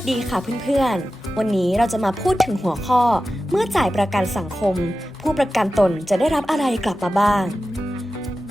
สดีค่ะเพื่อนๆ วันนี้เราจะมาพูดถึงหัวข้อ เมื่อจ่ายประกันสังคม ผู้ประกันตนจะได้รับอะไรกลับมาบ้าง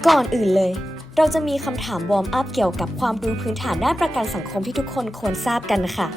ก่อนอื่นเลย เราจะมีคำถามวอร์มอัพเกี่ยวกับความรู้พื้นฐานด้านประกันสังคมที่ทุกคนควรทราบกันค่ะ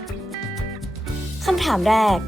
คำถามแรก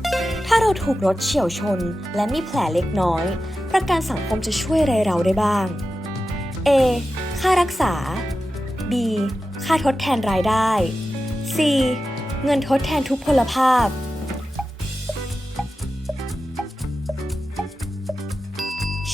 ถ้าเราถูกรถเฉี่ยวชน และมีแผลเล็กน้อย ประกันสังคมจะช่วยอะไรเราได้บ้าง A ค่ารักษา B ค่าทดแทนรายได้ C เงินทดแทนทุกพลภาพ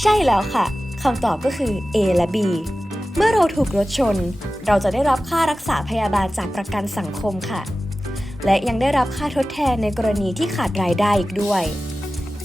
ใช่แล้วค่ะคำตอบก็คือ A และ B เมื่อเราถูกรถชน เราจะได้รับค่ารักษาพยาบาลจากประกันสังคมค่ะ และยังได้รับค่าทดแทนในกรณีที่ขาดรายได้อีกด้วย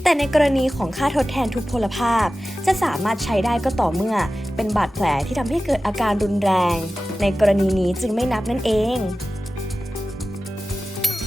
แต่ในกรณีของค่าทดแทนทุกพลภาพ จะสามารถใช้ได้ก็ต่อเมื่อ เป็นบาดแผลที่ทำให้เกิดอาการรุนแรง ในกรณีนี้จึงไม่นับนั่นเอง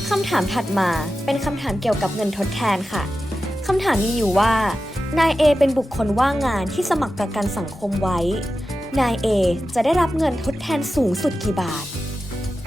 คำถามถัดมาเป็นคำถามเกี่ยวกับเงินทดแทนค่ะคำถามมีอยู่ว่า นาย A เป็นบุคคลว่างงานที่สมัครประกันสังคมไว้ นาย A จะได้รับเงินทดแทนสูงสุดกี่บาท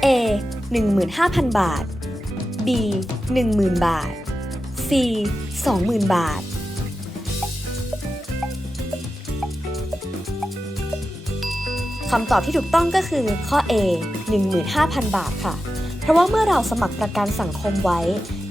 A 15,000 บาท B 10,000 บาท C 20,000 บาท คำตอบที่ถูกต้องก็คือข้อ A 15,000 บาทค่ะ ราะว่าเมื่อเราสมัครประกันสังคมไว้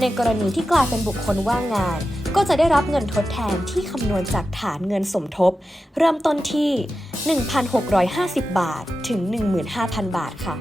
ในกรณีที่กลายเป็นบุคคลว่างงาน ก็จะได้รับเงินทดแทนที่คำนวณจากฐานเงินสมทบ เริ่มต้นที่ 1,650 บาทถึง 15,000 บาทค่ะ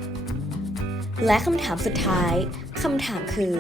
และคำถามสุดท้ายคำถามคือ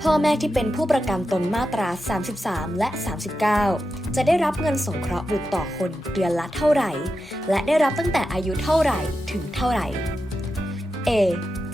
พ่อแม่ที่เป็นผู้ประกันตนมาตรา 33 และ 39 จะได้รับเงินสงเคราะห์บุตรต่อคนเดือนละเท่าไหร่ และได้รับตั้งแต่อายุเท่าไหร่ถึงเท่าไหร่ A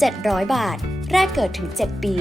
700 บาท แรกเกิดถึง 7 ปี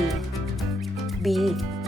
B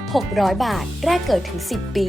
600 บาท แรกเกิดถึง 10 ปี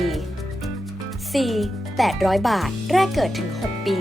C 800 บาท แรกเกิดถึง 6 ปี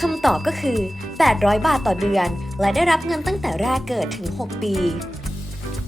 คำตอบก็คือ 800 บาทต่อเดือน และได้รับเงินตั้งแต่แรกเกิดถึง 6 ปี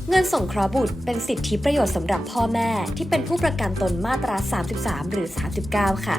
เงินส่งเคราะห์บุตรเป็นสิทธิประโยชน์สำหรับพ่อแม่ที่เป็นผู้ประกันตนมาตรา 33 หรือ 39 ค่ะ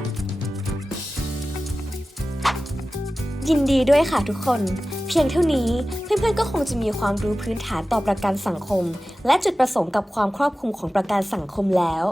ยินดีด้วยค่ะทุกคน เพียงเท่านี้เพื่อนๆก็คงจะมีความรู้พื้นฐานต่อประกันสังคม และจุดประสงค์กับความครอบคลุมของประกันสังคมแล้ว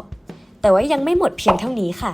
แต่ว่ายังไม่หมดเพียงเท่านี้ค่ะ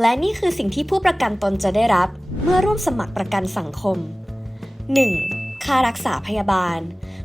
และนี่คือสิ่งที่ผู้ประกันตนจะได้รับ เมื่อร่วมสมัครประกันสังคม 1. ค่ารักษาพยาบาล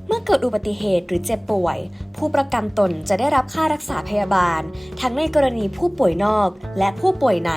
เมื่อเกิดอุบัติเหตุหรือเจ็บป่วย ผู้ประกันตนจะได้รับค่ารักษาพยาบาล ทั้งในกรณีผู้ป่วยนอกและผู้ป่วยใน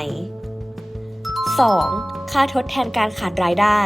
2. ค่าทดแทนการขาดรายได้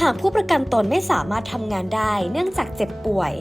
หากผู้ประกันตนไม่สามารถทำงานได้เนื่องจากเจ็บป่วย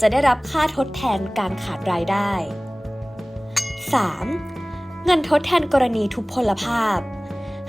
จะได้รับค่าทดแทนการขาดรายได้ 3. เงินทดแทนกรณีทุพพลภาพ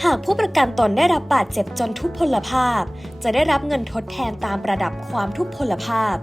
หากผู้ประกันตนได้รับบาดเจ็บจนทุพพลภาพ จะได้รับเงินทดแทนตามระดับความทุพพลภาพ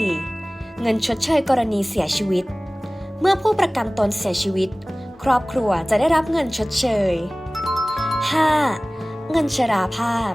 4. เงินชดเชยกรณีเสียชีวิต เมื่อผู้ประกันตนเสียชีวิต ครอบครัวจะได้รับเงินชดเชย 5. เงินชราภาพ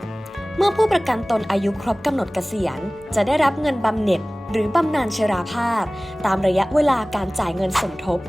เมื่อผู้ประกันตนอายุครบกำหนดเกษียณ จะได้รับเงินบำเหน็จหรือบำนาญชราภาพ ตามระยะเวลาการจ่ายเงินสมทบ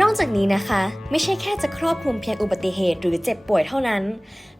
นอกจากนี้นะคะ ไม่ใช่แค่จะครอบคลุมเพียงอุบัติเหตุหรือเจ็บป่วยเท่านั้น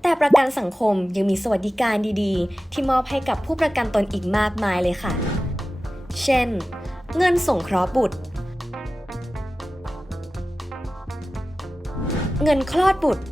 แต่ประกันสังคมยังมีสวัสดิการดีๆ ที่มอบให้กับผู้ประกันตนอีกมากมายเลยค่ะ เช่น เงินส่งเคราะห์บุตร เงินคลอดบุตร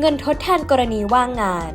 เงินทดแทนกรณีว่างงาน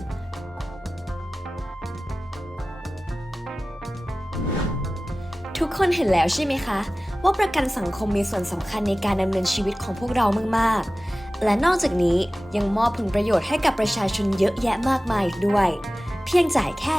ทุกคนเห็นแล้วใช่ไหมคะ ว่าประกันสังคมมีส่วนสำคัญในการดำเนินชีวิตของพวกเรามากๆ และนอกจากนี้ยังมอบผลประโยชน์ให้กับประชาชนเยอะแยะมากมายอีกด้วยเพียงจ่ายแค่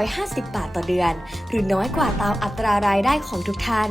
750 บาทต่อเดือน หรือน้อยกว่าตามอัตรารายได้ของทุกท่าน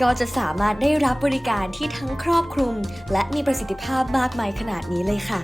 ก็จะสามารถได้รับบริการที่ทั้งครอบคลุม และมีประสิทธิภาพมากมายขนาดนี้เลยค่ะ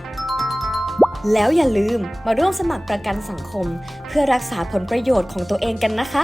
แล้วอย่าลืมมาร่วมสมัครประกันสังคม เพื่อรักษาผลประโยชน์ของตัวเองกันนะคะ